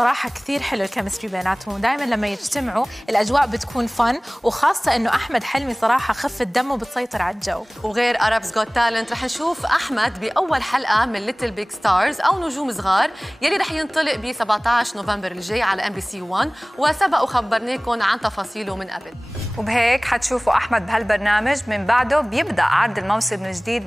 صراحة كثير حلو ال chemistry بيناتهم. دائما لما يجتمعوا الأجواء بتكون fun وخاصة إنه أحمد حلمي صراحة خفة دمه بتسيطر على الجو. وغير Arabs Got Talent رح نشوف أحمد بأول حلقة من Little Big Stars أو نجوم صغار يلي رح ينطلق ب 17 نوفمبر الجاي على MBC 1 وسبق وخبرناكم عن تفاصيله من قبل. وبهيك حتشوفوا أحمد بهالبرنامج من بعده بيبدأ عرض الموسم الجديد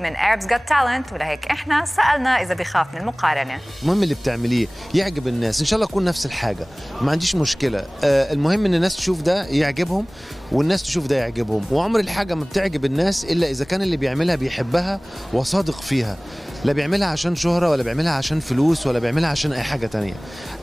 من Arabs Got Talent ولهيك إحنا سألنا إذا بيخاف من المقارنة. المهم اللي بتعمليه يعجب الناس. إن شاء الله يكون نفس الحاجة. ما عنديش مشكلة. آه المهم إن الناس تشوف ده يعجبهم والناس تشوف ده يعجبهم. وعمر الحاجة ما بتعجب الناس إلا إذا كان اللي بيعملها بيحبها وصادق فيها. لا بيعملها عشان شهرة ولا بيعملها عشان فلوس ولا بيعملها عشان أي حاجة تانية.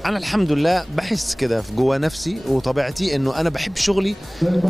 أنا الحمد لله بحس كده في جوا نفسي وطبيعتي إنه أنا بحب شغلي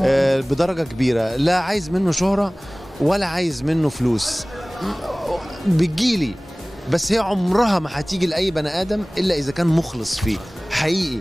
آه، بدرجة كبيرة. لا عايز منه شهرة ولا عايز منه فلوس. بتجيلي بس هي عمرها ما هتيجي لأي بني آدم إلا إذا كان مخلص فيه. حقيقي.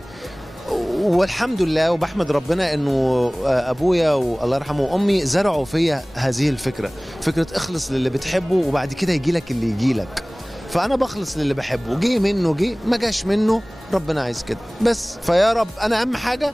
والحمد لله وبحمد ربنا إنه أبويا والله يرحمه وأمي زرعوا فيا هذه الفكرة فكرة اخلص للي بتحبه وبعد كده يجي لك اللي يجي لك. فأنا بخلص للي بحبه جه منه جه ما جاش منه ربنا عايز كده. بس فيا رب أنا أهم حاجة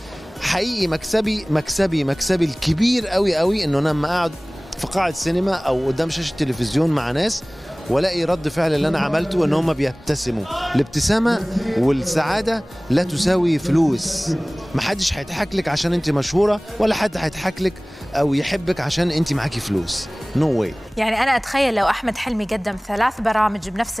حقيقي مكسبي مكسبي مكسبي الكبير قوي قوي إنه أنا لما أقعد في قاعة سينما أو قدام شاشة تلفزيون مع ناس والاقي رد فعل اللي أنا عملته إن هم بيبتسموا. الابتسامة والسعادة لا تساوي فلوس. محدش هيضحك لك عشان أنت مشهورة ولا حد هيضحك لك أو يحبك عشان أنت معاكي فلوس. نو no واي يعني أنا أتخيل لو أحمد حلمي قدم ثلاث برامج بنفس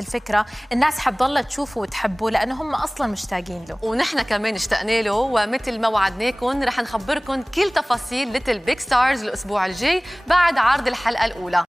الفكرة الناس حتضل تشوفه وتحبه لأنه هم أصلا مشتاقين له. ونحن كمان اشتقنا له ومثل ما وعدناكم رح نخبركم كل تفاصيل little big ستارز الأسبوع الجاي بعد عرض الحلقة الأولى.